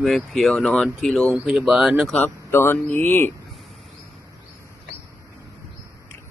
แม่เพียวนอนที่โรงพยาบาลนะครับ ตอนนี้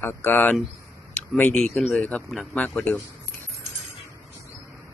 อาการไม่ดีขึ้นเลยครับ หนักมากกว่าเดิม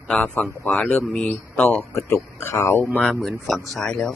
ตาฝั่งขวาเริ่มมีต้อกระจกขาวมาเหมือนฝั่งซ้ายแล้ว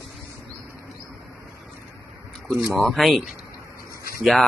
คุณหมอให้ ยา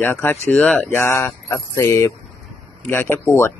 ยาฆ่าเชื้อ ยาอักเสบ ยาแก้ปวด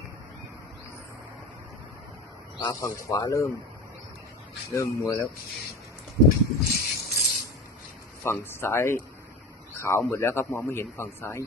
ตาฝั่งขวาเริ่ม เริ่มมัวแล้ว ฝั่งซ้ายขาวหมดแล้วครับมองไม่เห็นฝั่งซ้าย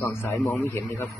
ฝั่งซ้ายมองไม่เห็นเลยครับ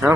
เอ้า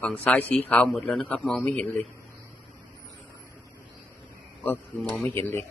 ฝั่งซ้ายสีขาวหมดแล้วนะครับ มองไม่เห็นเลย ก็คือมองไม่เห็นเลย